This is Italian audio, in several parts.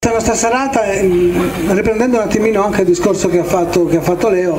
Questa nostra serata, ehm, riprendendo un attimino anche il discorso che ha fatto, che ha fatto Leo,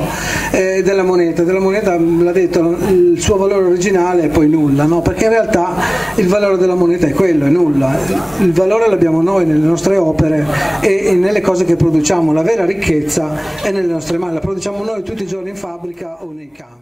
eh, della moneta, della moneta l'ha detto, il suo valore originale è poi nulla, no? perché in realtà il valore della moneta è quello, è nulla, il valore l'abbiamo noi nelle nostre opere e, e nelle cose che produciamo, la vera ricchezza è nelle nostre mani, la produciamo noi tutti i giorni in fabbrica o nei campi.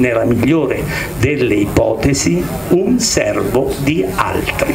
Nella migliore delle ipotesi, un servo di altri.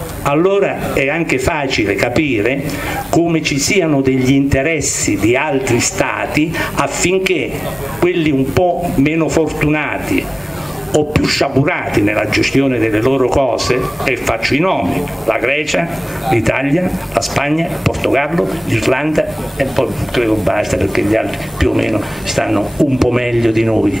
Allora è anche facile capire come ci siano degli interessi di altri stati affinché quelli un po' meno fortunati o più sciagurati nella gestione delle loro cose, e faccio i nomi, la Grecia, l'Italia, la Spagna, il Portogallo, l'Irlanda e poi credo basta perché gli altri più o meno stanno un po' meglio di noi,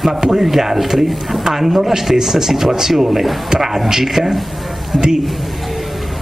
ma pure gli altri hanno la stessa situazione tragica di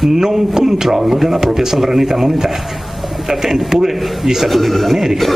non controllo della propria sovranità monetaria. Attenti, pure gli Stati Uniti d'America,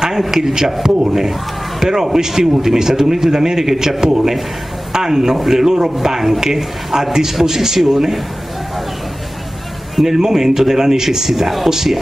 anche il Giappone però questi ultimi, Stati Uniti d'America e Giappone, hanno le loro banche a disposizione nel momento della necessità, ossia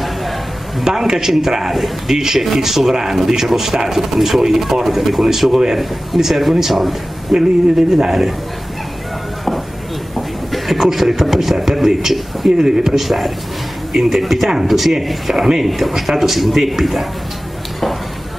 banca centrale, dice il sovrano, dice lo Stato con i suoi organi, con il suo governo, mi servono i soldi, quelli li deve dare. È costretto a prestare per legge, glieli deve prestare, indebitandosi, eh, chiaramente lo Stato si indebita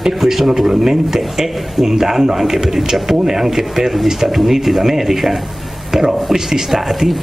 e questo naturalmente è un danno anche per il Giappone, anche per gli Stati Uniti d'America, però questi stati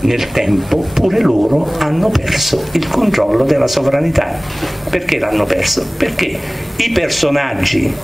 nel tempo pure loro hanno perso il controllo della sovranità. Perché l'hanno perso? Perché i personaggi,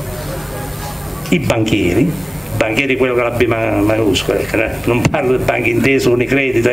i banchieri, banchieri quello con la B maiuscola, non parlo del banco inteso, unicredito,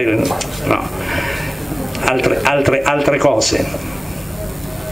no, altre, altre, altre cose,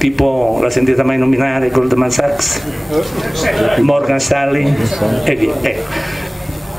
tipo la sentita mai nominare Goldman Sachs, Morgan Stanley e via. Ecco.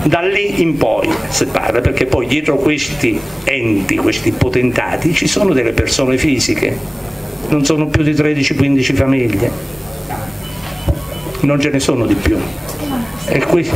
Da lì in poi si parla perché poi dietro questi enti, questi potentati ci sono delle persone fisiche, non sono più di 13-15 famiglie, non ce ne sono di più. E, qui,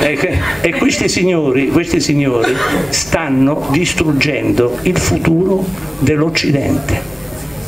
e, e questi, signori, questi signori stanno distruggendo il futuro dell'Occidente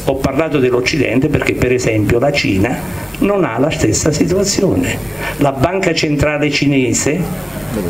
ho parlato dell'Occidente perché per esempio la Cina non ha la stessa situazione. La banca centrale cinese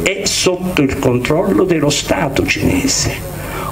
è sotto il controllo dello Stato cinese,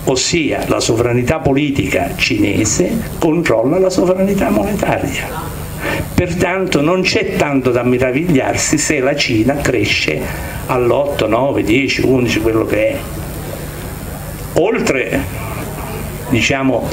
ossia la sovranità politica cinese controlla la sovranità monetaria. Pertanto non c'è tanto da meravigliarsi se la Cina cresce all'8, 9, 10, 11, quello che è. Oltre diciamo,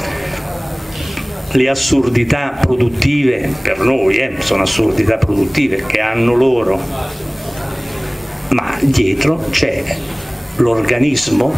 le assurdità produttive, per noi eh, sono assurdità produttive che hanno loro, ma dietro c'è l'organismo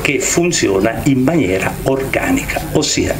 che funziona in maniera organica, ossia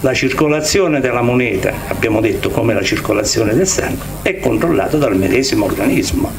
la circolazione della moneta, abbiamo detto come la circolazione del sangue, è controllata dal medesimo organismo.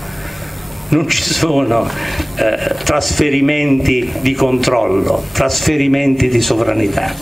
Non ci sono eh, trasferimenti di controllo, trasferimenti di sovranità.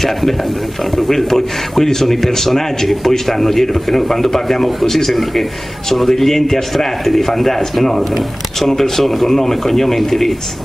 Quelli, quelli sono i personaggi che poi stanno dietro, perché noi quando parliamo così sembra che sono degli enti astratti, dei fantasmi, no, sono persone con nome, cognome e indirizzo.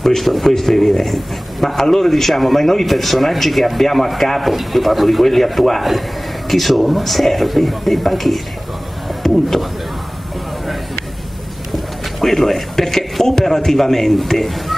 Questo, questo, è evidente. Ma allora diciamo, ma noi i personaggi che abbiamo a capo, io parlo di quelli attuali, chi sono? Servi dei banchieri. Punto. Quello è, perché operativamente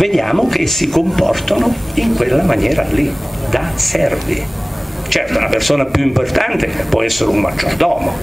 vediamo che si comportano in quella maniera lì, da servi. Certo, una persona più importante può essere un maggiordomo,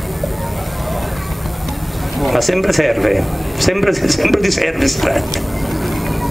ma sempre serve, sempre, sempre di serve si tratta.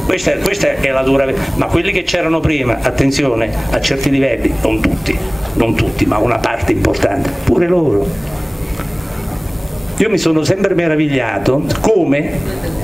Questa, questa, è la dura ma quelli che c'erano prima, attenzione a certi livelli, non tutti, non tutti, ma una parte importante, pure loro io mi sono sempre meravigliato come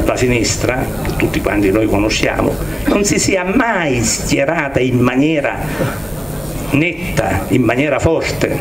la sinistra, che tutti quanti noi conosciamo, non si sia mai schierata in maniera netta, in maniera forte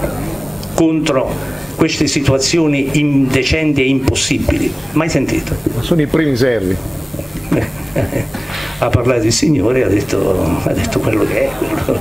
contro queste situazioni indecenti e impossibili. Mai sentito? Sono i primi servi. ha parlato il Signore, ha detto, ha detto quello che è, quello,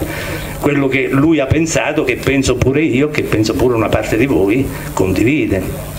quello che lui ha pensato, che penso pure io, che penso pure una parte di voi, condivide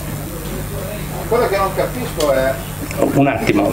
quello che non capisco è un attimo,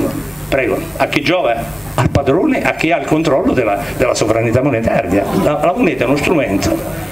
prego, a chi giova? Al padrone, a chi ha il controllo della, della sovranità monetaria. La, la moneta è uno strumento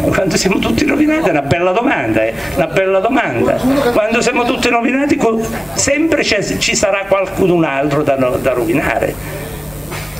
quando siamo tutti rovinati è una bella domanda, eh? una bella domanda. Quando siamo tutti rovinati sempre ci sarà qualcun altro da, da rovinare.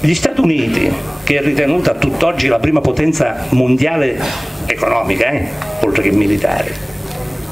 Gli Stati Uniti, che è ritenuta tutt'oggi la prima potenza mondiale economica, eh? oltre che militare,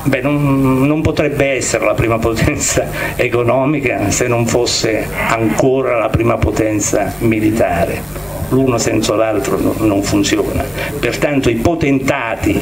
Beh, non, non, potrebbe essere la prima potenza economica se non fosse ancora la prima potenza militare l'uno senza l'altro non funziona. Pertanto i potentati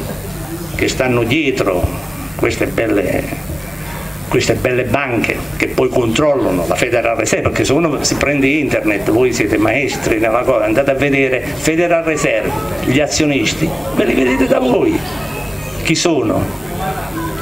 che stanno dietro queste belle queste belle banche che poi controllano la Federal Reserve, perché se uno si prende internet, voi siete maestri nella cosa, andate a vedere Federal Reserve, gli azionisti, ve li vedete da voi. Chi sono?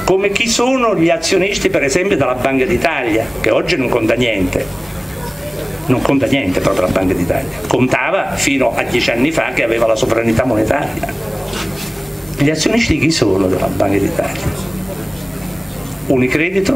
Come chi sono gli azionisti per esempio della Banca d'Italia, che oggi non conta niente, non conta niente proprio la Banca d'Italia, contava fino a dieci anni fa che aveva la sovranità monetaria. Gli azionisti chi sono della Banca d'Italia? Unicredito,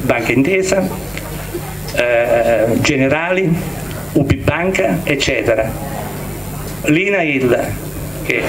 Banca Intesa, eh, Generali, UB Banca, eccetera. L'INAIL, che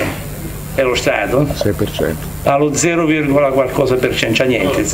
è lo Stato, 6%. Ha lo 0, qualcosa per cento, c'è niente.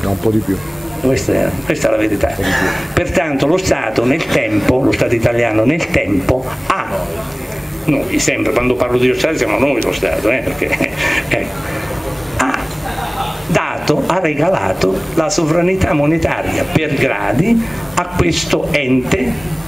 No, un po' di più. Questa è, questa è, la verità. Pertanto lo Stato nel tempo, lo Stato italiano nel tempo ha, noi sempre quando parlo di Stato siamo noi lo Stato, eh, perché, eh, ha dato, ha regalato la sovranità monetaria per gradi a questo ente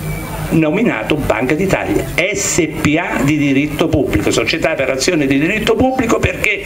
nominato Banca d'Italia, SPA di diritto pubblico, società per azione di diritto pubblico perché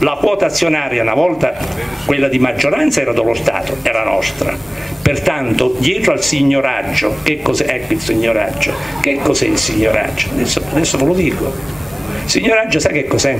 la quota azionaria una volta quella di maggioranza era dello Stato, era nostra. Pertanto dietro al signoraggio, che cos'è ecco il signoraggio? Che cos'è il signoraggio? Adesso, adesso ve lo dico. Il signoraggio sa che cos'è?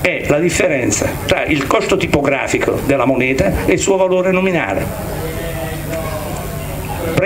È la differenza tra il costo tipografico della moneta e il suo valore nominale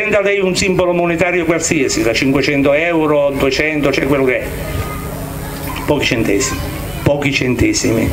prenda lei un simbolo monetario qualsiasi, da 500 euro, 200, cioè quello che è, pochi centesimi, pochi centesimi,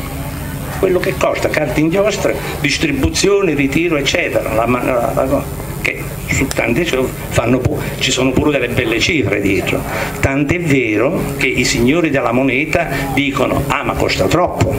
quello che costa, carta inchiostra, distribuzione, ritiro, eccetera, la, la, la, che su tante fanno, ci sono pure delle belle cifre dietro, tant'è vero che i signori della moneta dicono ah ma costa troppo,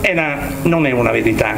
e non è una verità,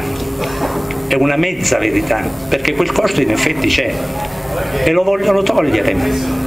è una mezza verità, perché quel costo in effetti c'è. E lo vogliono togliere,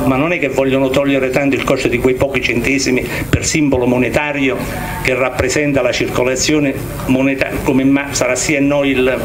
ma non è che vogliono togliere tanto il costo di quei pochi centesimi per simbolo monetario che rappresenta la circolazione monetaria, come sarà sia noi il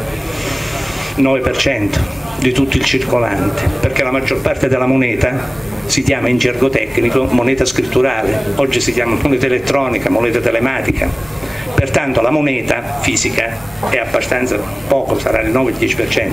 9% di tutto il circolante, perché la maggior parte della moneta si chiama in gergo tecnico moneta scritturale, oggi si chiama moneta elettronica, moneta telematica pertanto la moneta fisica è abbastanza poco, sarà il 9-10%.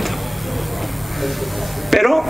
Però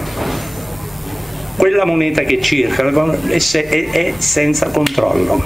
quella moneta che circola è senza controllo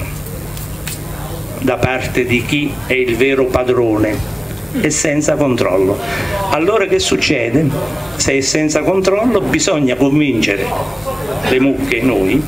da parte di chi è il vero padrone, è senza controllo. Allora che succede? Se è senza controllo bisogna convincere le mucche, noi,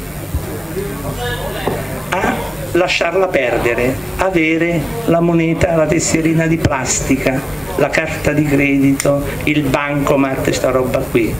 lasciarla perdere, avere la moneta, la tesserina di plastica, la carta di credito, il bancomat, questa roba qui.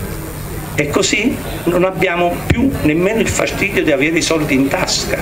E così non abbiamo più nemmeno il fastidio di avere i soldi in tasca.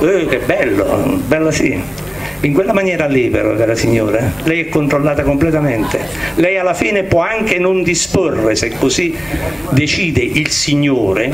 Eh, che bello, bella sì. In quella maniera lì cara signora, lei è controllata completamente. Lei alla fine può anche non disporre, se così decide il Signore,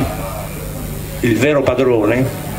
il vero padrone,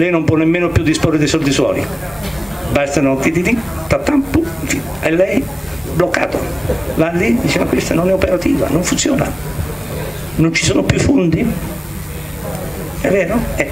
lei non può nemmeno più disporre dei soldi suoi bastano e lei bloccato va lì dice ma questa non è operativa non funziona non ci sono più fondi è vero? Eh.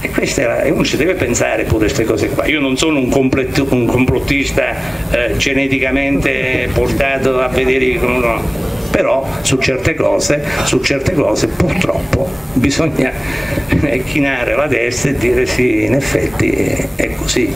E questa è, uno ci deve pensare pure queste cose qua. Io non sono un, un complottista eh, geneticamente portato a vedere no, però su certe cose, su certe cose purtroppo bisogna chinare la testa e dire sì, in effetti è così.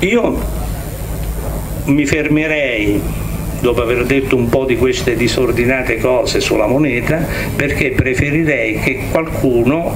Io mi fermerei dopo aver detto un po' di queste disordinate cose sulla moneta perché preferirei che qualcuno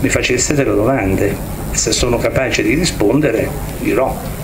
mi facesse delle domande se sono capace di rispondere dirò.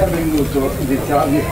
È venuto l'Italia,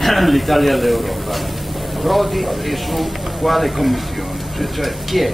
all'Europa? Prodi e su quale commissione? Cioè, cioè chi è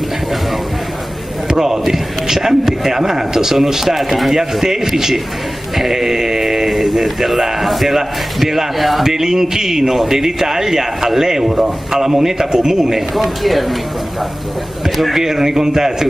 Prodi, Ciampi e Amato sono stati gli artefici eh, della, della, della, dell'inchino dell'Italia all'euro, alla moneta comune. Con chi erano in contatto? Con chi erano in contatto?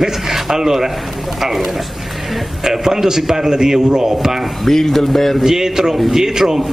Allora, allora eh, quando si parla di Europa, dietro, dietro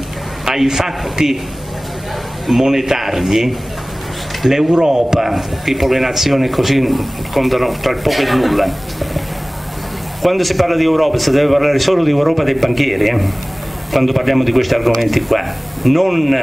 ai fatti monetari l'Europa, tipo le nazioni così contano tra poco e nulla. Quando si parla di Europa si deve parlare solo di Europa dei banchieri, eh? quando parliamo di questi argomenti qua, non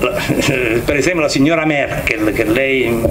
per esempio la signora Merkel che lei in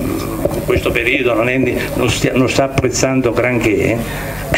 questo periodo non, è, non, stia, non sta apprezzando granché, eh,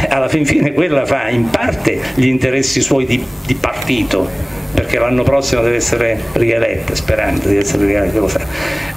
alla fin fine quella fa in parte gli interessi suoi di, di partito, perché l'anno prossimo deve essere rieletta, sperando di essere rieletta.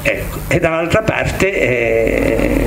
Ecco. E dall'altra parte, eh,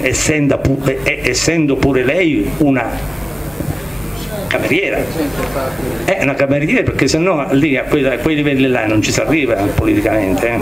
essendo, pu- eh, essendo pure lei una cameriera è una cameriera perché se no lì a quei, a quei, livelli là non ci si arriva politicamente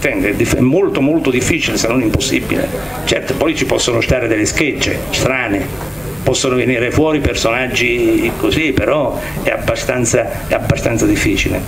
eh. è molto molto difficile se non impossibile certo poi ci possono stare delle schegge strane possono venire fuori personaggi così, però è abbastanza, è abbastanza difficile.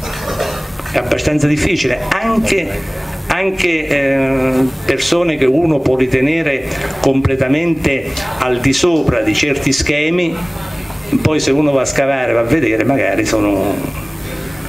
È abbastanza difficile anche, anche eh, persone che uno può ritenere completamente al di sopra di certi schemi, poi se uno va a scavare, va a vedere, magari sono,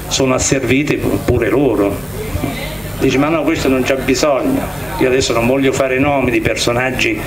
sono asserviti pure loro. Dice ma no questo non c'è bisogno. Io adesso non voglio fare nomi di personaggi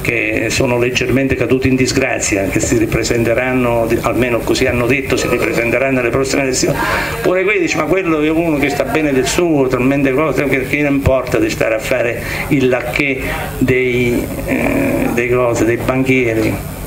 che sono leggermente caduti in disgrazia che si ripresenteranno almeno così hanno detto si ripresenteranno nelle prossime elezioni. Pure qui dice ma quello è uno che sta bene del suo talmente che, che non importa di stare a fare il lacché dei, eh, dei, cose, dei banchieri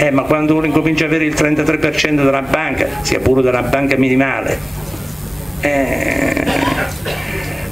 eh, ma quando uno incomincia ad avere il 33% della banca sia pure della banca minimale eh,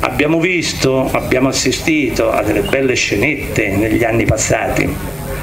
Abbiamo visto, abbiamo assistito a delle belle scenette negli anni passati.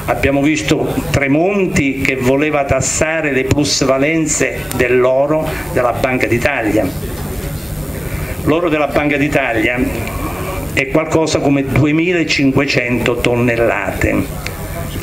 Abbiamo visto Tremonti che voleva tassare le plusvalenze dell'oro della Banca d'Italia. L'oro della Banca d'Italia è qualcosa come 2500 tonnellate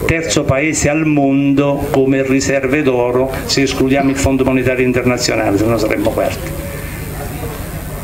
terzo paese al mondo come riserve d'oro se escludiamo il Fondo Monetario Internazionale, se no saremmo quarti.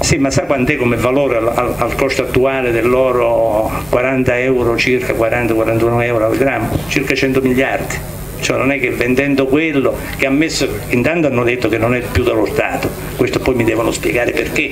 Sì, ma sa quant'è come valore al, al, al, costo attuale dell'oro 40 euro circa, 40-41 euro al grammo? Circa 100 miliardi. Cioè non è che vendendo quello, che ha messo, intanto hanno detto che non è più dello Stato, questo poi mi devono spiegare perché.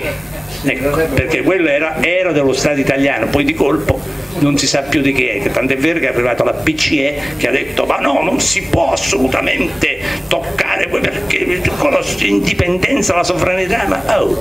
Ecco, perché quello era, era dello Stato italiano, poi di colpo non si sa più di che è, tant'è vero che è arrivata la BCE che ha detto ma no, non si può assolutamente toccare perché con l'indipendenza, la sovranità, ma oh,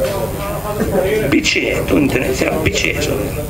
BCE, tu intendi, la BCE.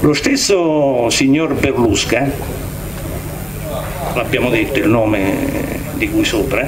Lo stesso signor Berlusca, l'abbiamo detto il nome di cui sopra,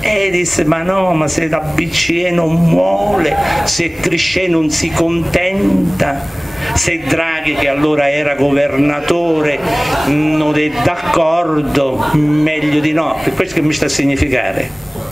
e disse ma no, ma se la BCE non vuole, se Trichet non si contenta, se Draghi che allora era governatore non è d'accordo, meglio di no. E questo che mi sta a significare?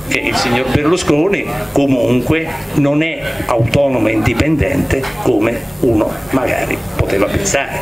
Che il signor Berlusconi comunque non è autonomo e indipendente come uno magari poteva pensare.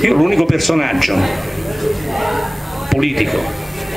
Io l'unico personaggio politico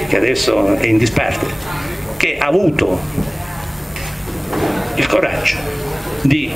che adesso è in disparte, che ha avuto il coraggio di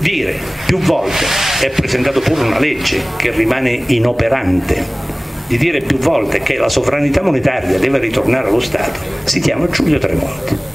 dire più volte, è presentato pure una legge che rimane inoperante, di dire più volte che la sovranità monetaria deve ritornare allo Stato, si chiama Giulio Tremonti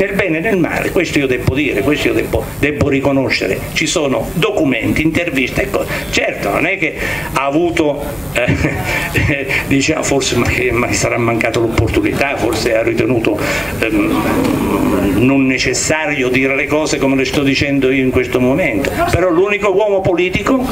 nel bene e nel male, questo io devo dire, questo io devo, devo riconoscere, ci sono documenti, interviste, ecco, certo non è che ha avuto, eh, diciamo, forse ma, sarà mancata l'opportunità, forse ha ritenuto ehm, non necessario dire le cose come le sto dicendo io in questo momento, però l'unico uomo politico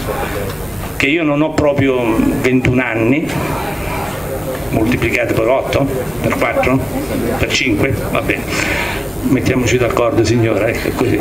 che io non ho proprio 21 anni, moltiplicate per 8, per 4, per 5, va bene mettiamoci d'accordo signora, ecco così,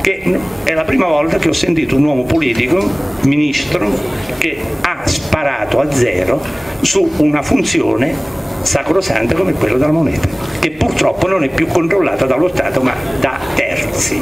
che è la prima volta che ho sentito un uomo politico, ministro, che ha sparato a zero su una funzione sacrosanta come quella della moneta, che purtroppo non è più controllata dallo Stato ma da terzi.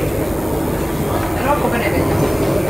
Però come ne vediamo?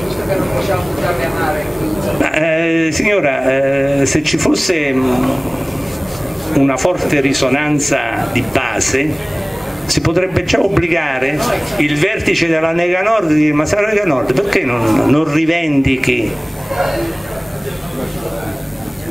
Visto che non possiamo buttarli a mare. Ma, eh, signora, eh, se ci fosse mh, una forte risonanza di base, si potrebbe già obbligare il vertice della Lega Nord a dire ma se la Lega Nord perché non, non rivendichi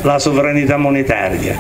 la sovranità monetaria?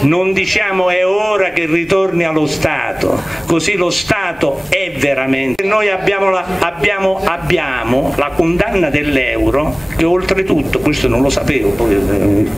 Non diciamo è ora che ritorni allo Stato, così lo Stato è veramente. Noi abbiamo la, abbiamo, abbiamo la condanna dell'euro che oltretutto, questo non lo sapevo, poi, eh,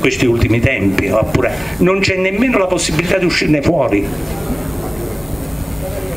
questi ultimi tempi, oppure non c'è nemmeno la possibilità di uscirne fuori.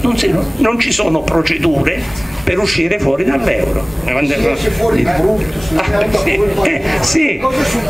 Non, si- non ci sono procedure per uscire fuori dall'euro. fuori brutto, Ah, sì, eh, sì.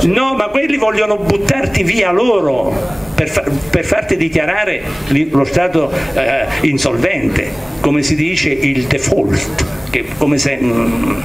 No, ma quelli vogliono buttarti via loro per, fa- per farti dichiarare lo Stato eh, insolvente, come si dice il default, che come se mm,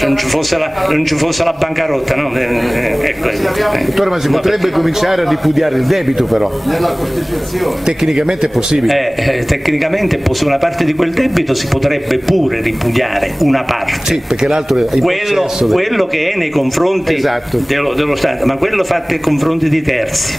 non, ci fosse la, non ci fosse la bancarotta. No? Eh, eh, ecco, eh. Dottore, ma si potrebbe cominciare a ripudiare il debito però, Nella Costituzione. tecnicamente è possibile. Eh, eh, tecnicamente poss- una parte di quel debito si potrebbe pure ripudiare, una parte. Sì, perché l'altro è quello, del- quello che è nei confronti Esatto. dello, dello Stato, ma quello fatto nei confronti di terzi.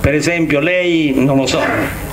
Per esempio lei, non lo so,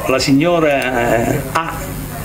la signora eh, ha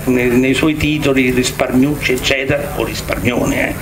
nei, nei suoi titoli risparmiucci eccetera, o risparmioni, eh,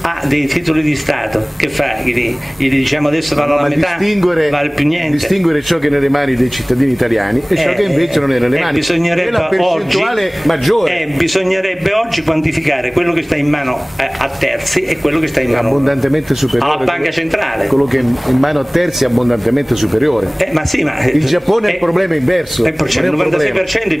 ha dei titoli di Stato, che fa? Gli, gli diciamo adesso vale la ma metà, distinguere, vale più niente. distinguere ciò che è nelle mani dei cittadini italiani e ciò Eh, che invece non è nelle eh, mani. bisognerebbe è la percentuale oggi, maggiore. eh, bisognerebbe oggi quantificare quello che sta in mano eh, a terzi e quello che sta in è mano abbondantemente superiore. alla banca centrale. Quello che è in mano a terzi è abbondantemente superiore. Eh, ma sì, ma, Il Giappone è il problema inverso. Eh, c'è il non è un 96% in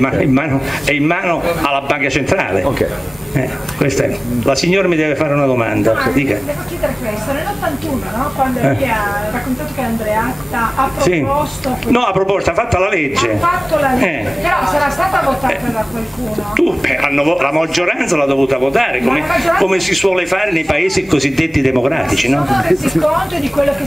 mano, in mano- è in mano alla banca centrale. Ok. Eh, è- La signora mi deve fare una domanda. Ah, Dica. devo chiedere questo, nell'81 no? quando lei ha raccontato che Andreatta ha Eh. Sì. proposto No, a proposito, ha fatto la legge. ha fatto la legge, Eh. però sarà stata votata da qualcuno. Tu, beh, hanno la maggioranza l'ha dovuta votare, come, maggioranza- come si suole fare nei paesi cosiddetti democratici, no? Sono resi conto di quello che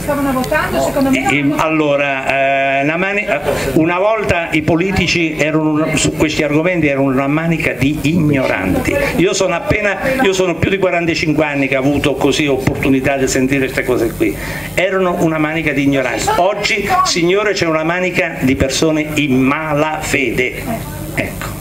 stavano votando, secondo me E- non- allora, eh, una, mani- eh, una volta i politici erano su questi argomenti erano una manica di ignoranti. Io sono appena, io sono più di 45 anni che ho avuto così opportunità di sentire queste cose qui. Erano una manica di ignoranti. Oggi, signore, c'è una manica di persone in malafede. Ecco.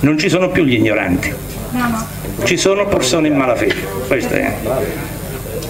Non ci sono più gli ignoranti, no, no. ci sono persone in malafede.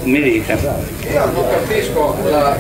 Mi dica. Io non capisco la,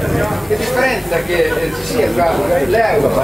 che differenza che eh, ci sia tra l'euro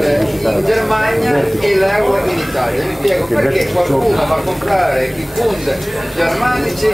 eh, in Germania e l'euro in Italia. Vi spiego perché qualcuno va a comprare i Bund germanici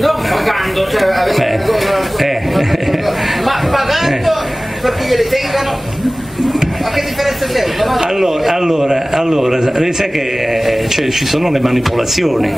non pagando, cioè avendo Eh, eh. ma pagando perché glieli tengano. Ma che differenza c'è? Allora, allora, allora, lei sa che eh, cioè, ci sono le manipolazioni.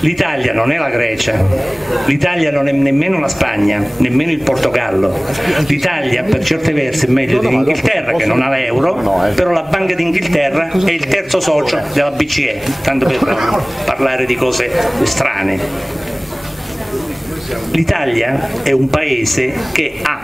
L'Italia non è la Grecia, l'Italia non è nemmeno la Spagna, nemmeno il Portogallo. L'Italia per certi versi è meglio dell'Inghilterra che non ha l'euro, però la Banca d'Inghilterra è il terzo socio della BCE, tanto per parlare di cose strane. L'Italia è un paese che ha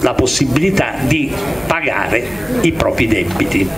la possibilità di pagare i propri debiti,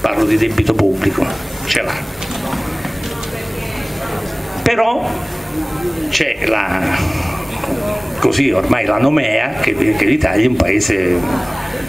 parlo di debito pubblico, ce l'ha. Però c'è la, così ormai la nomea che, che l'Italia è un paese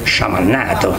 sciamannato,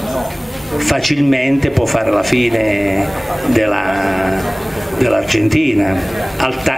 facilmente può fare la fine della- dell'Argentina.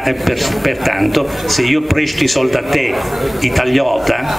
Eh, per- pertanto se io presto i soldi a te, italiota,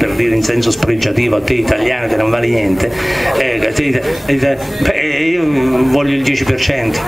per dire in senso spregiativo a te italiano che non vale niente, eh, te- eh, beh, io voglio il 10%.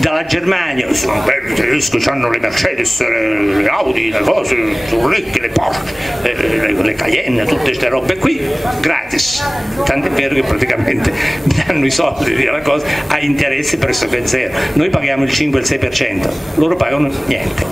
Dalla Germania sono belli tedeschi, hanno le Mercedes, le le Audi, le cose, sono ricchi, le Porsche, eh, le, le Cayenne, tutte queste robe qui, gratis. Tant'è vero che praticamente danno i soldi della cosa a interessi pressoché zero. Noi paghiamo il 5 e il 6%, loro pagano niente.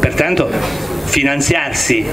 Pertanto finanziarsi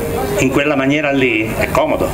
in quella maniera lì è comodo,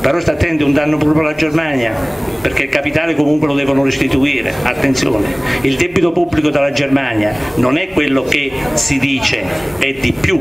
però sta attento un danno proprio alla Germania, perché il capitale comunque lo devono restituire, attenzione, il debito pubblico della Germania non è quello che si dice, è di più,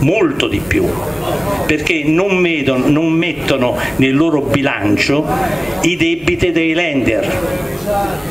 molto di più, perché non, mettono, non mettono nel loro bilancio i debiti dei lender,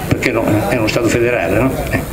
perché no, è uno Stato federale, no?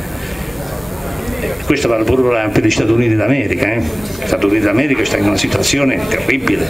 Questo vale pure per gli Stati Uniti d'America, eh? gli Stati Uniti d'America sta in una situazione terribile,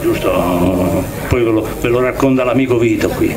giusto? Poi ve lo, ve lo racconta l'amico Vito qui.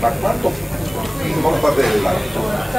Ma quando in Mortadella,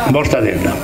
Mortadella,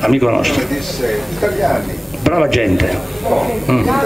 amico nostro, disse italiani, brava gente. Mm. Ah.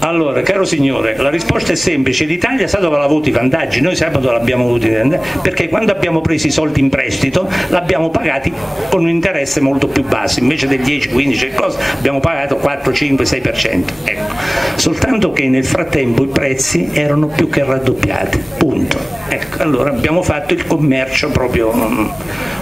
Allora, caro signore, la risposta è semplice, l'Italia sa dove ha avuto i vantaggi, noi sappiamo dove l'abbiamo i vantaggi, perché quando abbiamo preso i soldi in prestito l'abbiamo pagati con un interesse molto più basso, invece del 10, 15 e cosa, abbiamo pagato 4, 5, 6%. Ecco. Soltanto che nel frattempo i prezzi erano più che raddoppiati, punto. Ecco, allora abbiamo fatto il commercio proprio mm,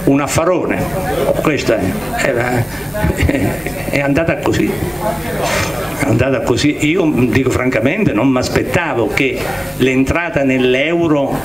un affarone, questo è, è, è andata così. È andata così. Io dico francamente non mi aspettavo che l'entrata nell'euro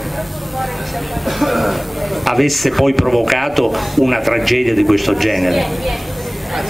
avesse poi provocato una tragedia di questo genere.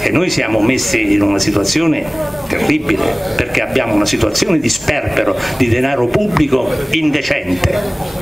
E noi siamo messi in una situazione terribile perché abbiamo una situazione di sperpero di denaro pubblico indecente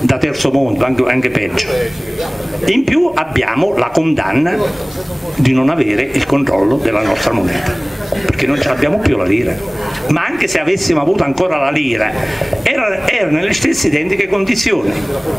da terzo mondo, anche, anche peggio. In più abbiamo la condanna di non avere il controllo della nostra moneta, perché non ce l'abbiamo più la lira. Ma anche se avessimo avuto ancora la lira, era, era nelle stesse identiche condizioni,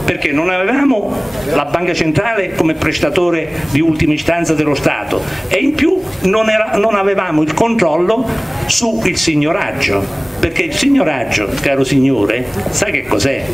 perché non avevamo la banca centrale come prestatore di ultima istanza dello Stato e in più non, era, non avevamo il controllo sul signoraggio, perché il signoraggio, caro signore, sai che cos'è?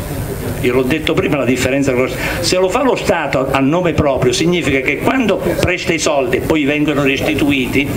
io l'ho detto prima la differenza, se lo fa lo Stato a nome proprio significa che quando presta i soldi e poi vengono restituiti,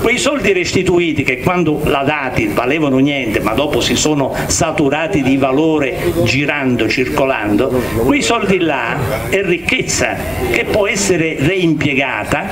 quei soldi restituiti che quando la dati valevano niente ma dopo si sono saturati di valore girando, circolando, quei soldi là è ricchezza che può essere reimpiegata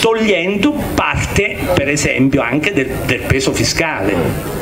togliendo parte per esempio anche del, del peso fiscale.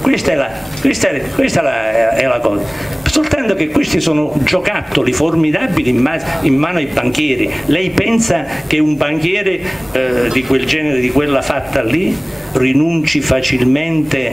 Questa è la, questa è, questa è la, è la cosa soltanto che questi sono giocattoli formidabili in, ma in, mano ai banchieri. Lei pensa che un banchiere eh, di quel genere, di quella fatta lì, rinunci facilmente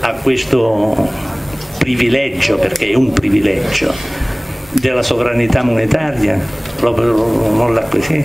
a questo privilegio, perché è un privilegio, della sovranità monetaria? Non l'acquisì?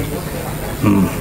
Mm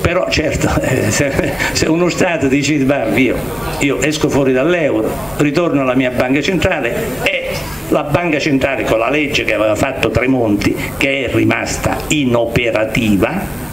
però certo se, uno Stato va via, io esco fuori dall'euro, ritorno alla mia banca centrale e la banca centrale con la legge che aveva fatto Tremonti che è rimasta inoperativa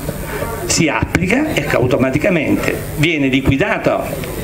si applica e automaticamente viene liquidato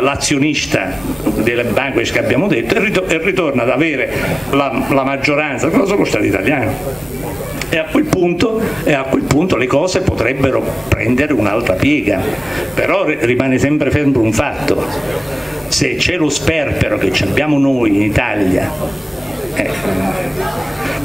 l'azionista delle banche che abbiamo detto e ritorna ad avere la, la maggioranza, cosa sono stati italiani e a quel punto, a quel punto le cose potrebbero prendere un'altra piega, però rimane sempre fermo un fatto, se c'è lo sperpero che abbiamo noi in Italia, eh,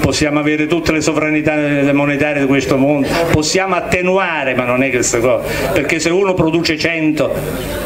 possiamo avere tutte le sovranità monetarie di questo mondo, possiamo attenuare, ma non è questa cosa, perché se uno produce 100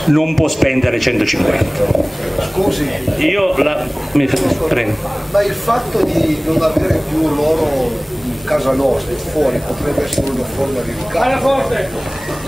non può spendere 150. Scusi, io la... mi... prego. ma il fatto di non avere più loro casa nostra, fuori, potrebbe essere una forma di ricatto.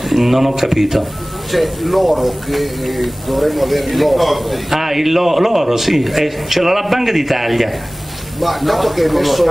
Non ho capito. C'è l'oro che eh, dovremmo avere il loro. Ah, il lo, l'oro, sì, eh, c'era la Banca d'Italia. Ma dato che è messo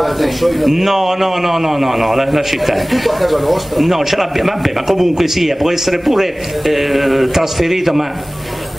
in... No, no, no, no, no, no, la, la città. È tutto a casa nostra? No, ce l'abbiamo, vabbè, ma comunque sia, può essere pure eh, trasferito, ma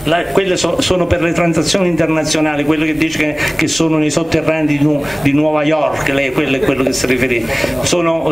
la, quelle so, sono per le transazioni internazionali, quello che dice che, che sono nei sotterranei di, di Nuova York, lei, quello è quello che si riferisce, sono,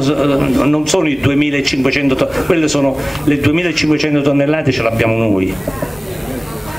non sono i 2500, quelle sono le 2500 tonnellate ce l'abbiamo noi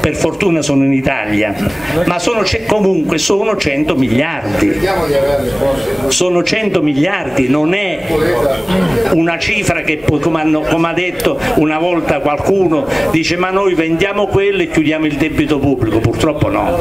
per fortuna sono in Italia, ma sono, comunque sono 100 miliardi. Sono 100 miliardi, non è una cifra che come, hanno- come ha detto una volta qualcuno dice ma noi vendiamo quello e chiudiamo il debito pubblico, purtroppo no.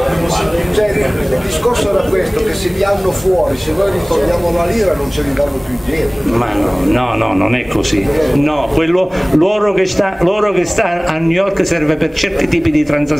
Cioè, il discorso era questo, che se li hanno fuori, se noi ritorniamo la lira non ce li danno più indietro. Ma no, no, no, non è così. No, quello, l'oro, che sta, l'oro che sta a New York serve per certi tipi di transazioni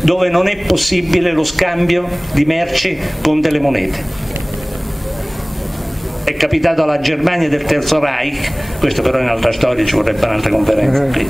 dove non è possibile lo scambio di merci con delle monete. È capitato alla Germania del Terzo Reich, questo però è un'altra storia, ci vorrebbe un'altra conferenza qui.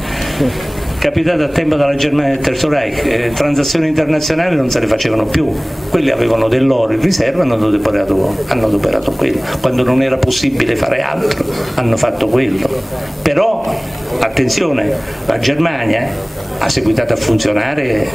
Capitato a tempo della Germania del Terzo Reich, eh, transazioni internazionali non se le facevano più, quelli avevano dell'oro in riserva e hanno adoperato, hanno adoperato quello, quando non era possibile fare altro hanno fatto quello. Però, attenzione, la Germania ha seguitato a funzionare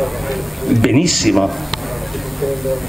benissimo,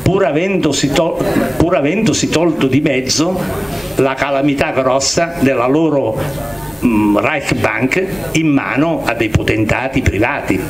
pur avendosi, tol- pur avendosi tolto di mezzo la calamità grossa della loro Reichsbank in mano a dei potentati privati.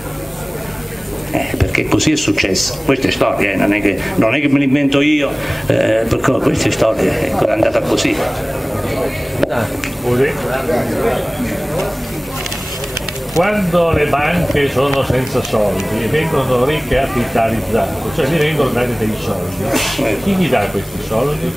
Eh, perché così è successo, questa è storia, eh, non, è che, non è che me l'invento io, eh, questa è storia, ecco, è andata così. Quando le banche sono senza soldi e vengono ricapitalizzate, cioè gli vengono dati dei soldi, chi gli dà questi soldi?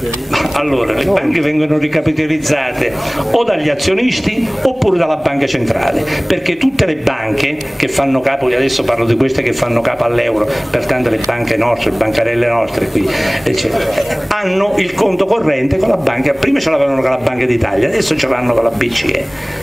Allora, le banche vengono ricapitalizzate o dagli azionisti oppure dalla banca centrale, perché tutte le banche che fanno capo, io adesso parlo di queste che fanno capo all'euro, pertanto le banche nostre, le bancarelle nostre qui, eccetera, hanno il conto corrente con la banca, prima ce l'avevano con la Banca d'Italia, adesso ce l'hanno con la BCE.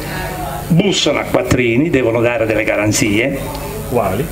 Bussano a quattrini, devono dare delle garanzie, Quali?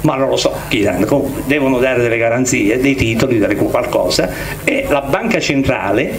ma non lo so chi danno, comunque devono dare delle garanzie, dei titoli, delle qualcosa. E la banca centrale,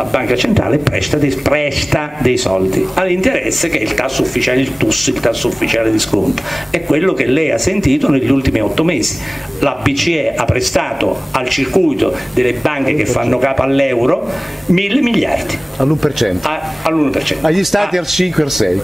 la banca centrale presta dei, presta dei soldi all'interesse che è il tasso ufficiale, il TUS, il tasso ufficiale di sconto, è quello che lei ha sentito negli ultimi otto mesi. La BCE ha prestato al circuito delle banche che fanno capo all'euro mille miliardi all'1%. a- all'1%. Agli stati Ah, al 5 al 6.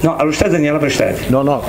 No, allo Stato ne ha prestati. No, no.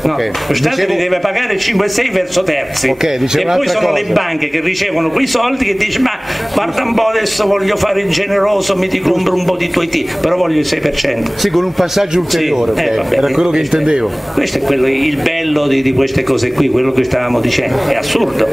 No, Ok. lo Stato Dicevo- li deve pagare 5 e 6 verso terzi Ok, e poi sono le cosa. banche che ricevono quei soldi che dice ma guarda un po' adesso voglio fare il generoso mi ti compro un po' di tuoi T però voglio il 6% Sì, con un passaggio ulteriore, Sì, eh, vabbè, era quello che questo è- intendevo. questo è quello- il bello di, di queste cose qui quello che stavamo dicendo è assurdo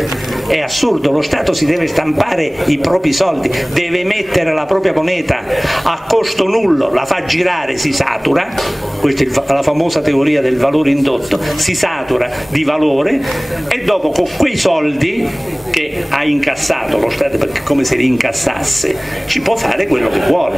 è assurdo lo Stato si deve stampare i propri soldi deve mettere la propria moneta a costo nullo la fa girare si satura questa è la famosa teoria del valore indotto. Si satura di valore e dopo con quei soldi che ha incassato lo Stato perché come se li incassasse ci può fare quello che vuole.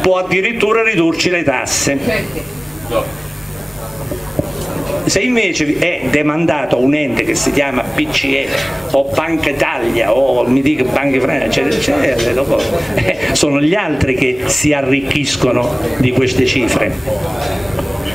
Può addirittura ridurci le tasse se invece è demandato a un ente che si chiama BCE o Banca Italia o mi dica Banca Francia, eccetera, eccetera, dopo, eh, sono gli altri che si arricchiscono di queste cifre.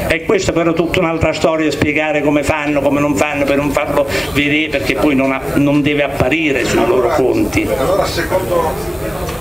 E questa però è tutta un'altra storia, spiegare come fanno, come non fanno, per non farlo vedere perché poi non, ha- non deve apparire sui loro conti. Allora secondo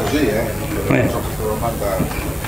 così, eh, Eh.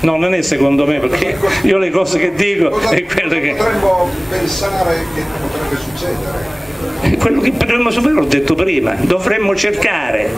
No, non è secondo me, perché io le cose che dico è quello che... potremmo pensare che potrebbe succedere? Quello che potremmo sapere l'ho detto prima, dovremmo cercare,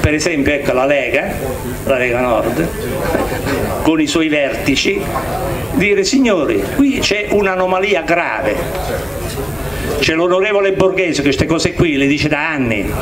per esempio ecco la Lega, la Lega Nord, con i suoi vertici, dire signori, qui c'è un'anomalia grave. C'è l'onorevole Borghese che queste cose qui le dice da anni,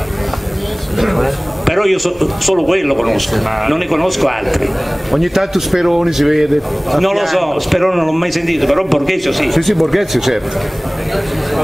però io so- solo quello conosco, non ne conosco altri. Ogni tanto Speroni si vede. Non lo so, spero non l'ho mai sentito, però Borghese sì. Sì, sì, Borghezio, certo.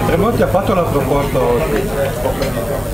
Tremonti ha fatto una proposta oggi.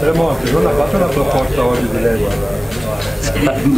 Tremonti non ha fatto una proposta oggi di legge.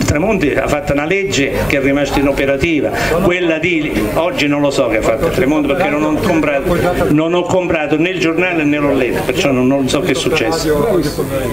Tremonti ha fatto una legge che è rimasta inoperativa, quella di oggi non lo so che ha fatto Tremonti perché non ho comprato, non ho comprato né il giornale né l'ho letto, perciò non, non so che è successo.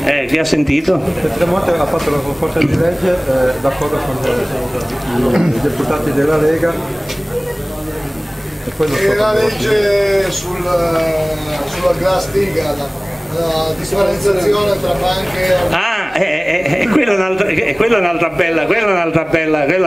Eh, chi ha sentito? Tremonti ha fatto una proposta di legge eh, d'accordo con eh, i deputati della Lega. E E la legge sul, sulla Glass Steagall, la differenziazione tra banche Ah, Ma è, è- è- quella è un'altra, bella,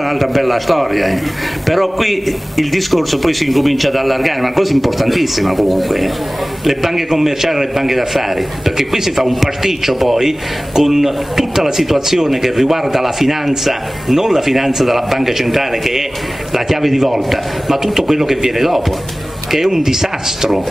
un'altra bella, storia. eh. Però qui il discorso poi si incomincia ad allargare, una cosa importantissima comunque, eh. le banche commerciali e le banche d'affari, perché qui si fa un pasticcio poi con tutta la situazione che riguarda la finanza, non la finanza della banca centrale che è la chiave di volta, ma tutto quello che viene dopo, che è un disastro,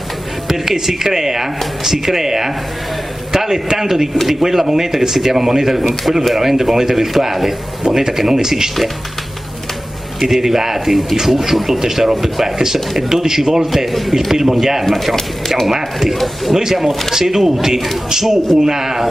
perché si crea, si crea tale tanto di, di quella moneta che si chiama moneta, quella veramente moneta virtuale, moneta che non esiste, i derivati, i future, tutte queste robe qua, che è 12 volte il PIL mondiale, ma siamo, siamo matti. Noi siamo seduti su una,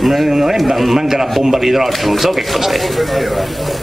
non è, manca la bomba di idrogeno, non so che cos'è.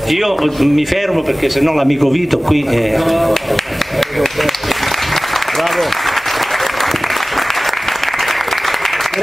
Io mi fermo perché se no l'amico Vito qui... eh,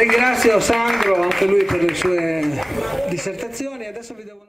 Ringrazio Sandro anche lui per le sue dissertazioni. Adesso vi devo...